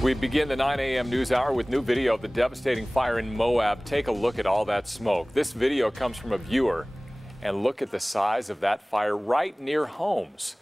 We begin the 9 a.m. news hour with new video of the devastating fire in Moab. Take a look at all that smoke. This video comes from a viewer, and look at the size of that fire right near homes.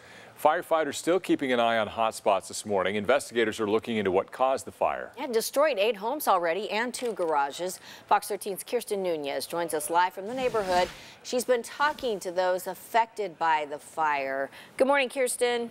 Firefighters still keeping an eye on hot spots this morning. Investigators are looking into what caused the fire. And destroyed eight homes already and two garages. Fox 13's Kiersten Nunez joins us live from the neighborhood. She's been talking to those affected by the fire. Good morning, Kiersten.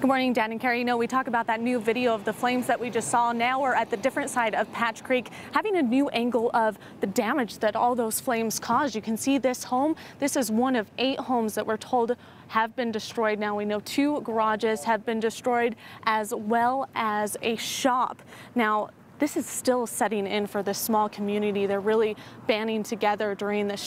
Good morning, Dan and Carrie. You know, we talk about that new video of the flames that we just saw. Now we're at the different side of Pack Creek, having a new angle of the damage that all those flames caused. You can see this home. This is one of eight homes that we're told have been destroyed. Now we know two garages have been destroyed as well as a shop. Now, this is still setting in for this small community. They're really banding together during this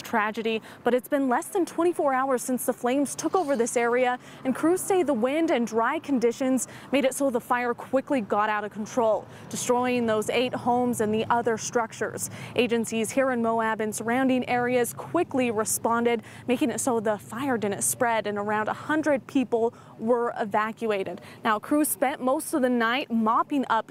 tragedy, but it's been less than 24 hours since the flames took over this area, and crews say the wind and dry conditions made it so the fire quickly got out of control, destroying those eight homes and the other structures. Agencies here in Moab and surrounding areas quickly responded, making it so the fire didn't spread, and around 100 people were evacuated. Now, crews spent most of the night mopping up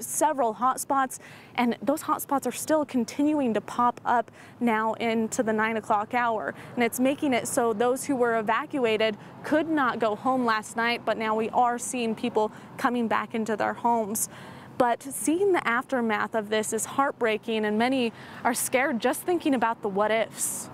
several hot spots and those hot spots are still continuing to pop up now into the 9 o'clock hour. And it's making it so those who were evacuated could not go home last night, but now we are seeing people coming back into their homes. But seeing the aftermath of this is heartbreaking, and many are scared just thinking about the what ifs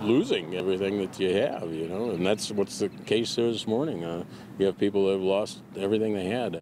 losing everything that you have, you know, and that's what's the case there this morning. Uh, you have people that have lost everything they had.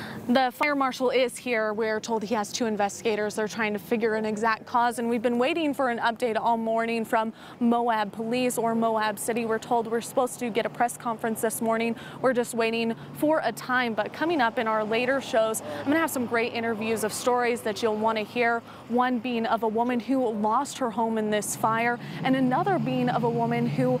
The fire marshal is here. We're told he has two investigators. They're trying to figure an exact cause, and we've been waiting for an update all morning from Moab Police or Moab City. We're told we're supposed to get a press conference this morning. We're just waiting for a time, but coming up in our later shows, I'm going to have some great interviews of stories that you'll want to hear. One being of a woman who lost her home in this fire, and another being of a woman who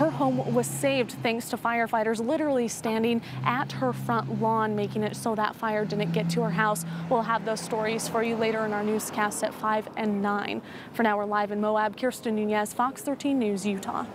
her home was saved thanks to firefighters literally standing at her front lawn, making it so that fire didn't get to her house. We'll have those stories for you later in our newscast at 5 and 9. For now, we're live in Moab. Kiersten Nunez, Fox 13 News, Utah.